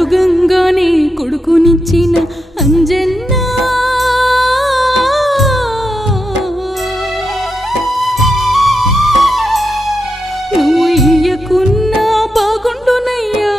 అడుగంగానే కొడుకునిచ్చిన అంజన్న. నువ్వు బాగుండునయ్యా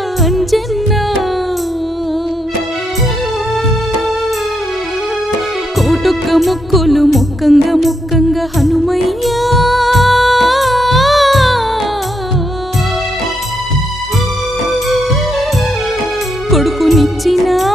ముక్కంగా ముక్కంగా హనుమయ్య నిచ్చినా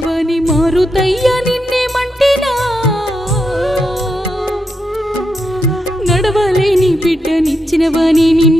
పిలవని మారుతయ్య నిన్నేమంటినా నడవలేని బిడ్డనిచ్చినవని నిన్న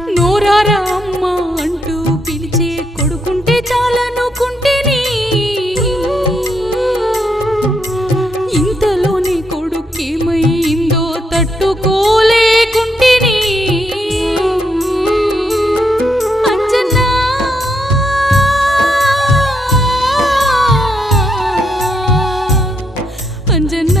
கொஞ்ச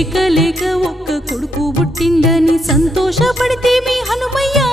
లేక లేక ఒక్క కొడుకు పుట్టిందని సంతోషపడితే మీ హనుమయ్యా.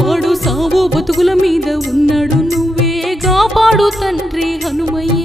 వాడు సావు బతుకుల మీద ఉన్నాడు నువ్వే కాపాడు తండ్రి హనుమయ్య.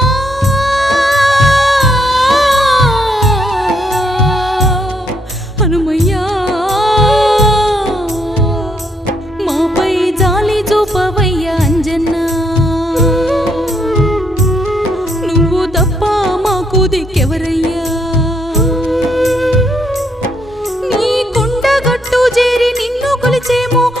寂寞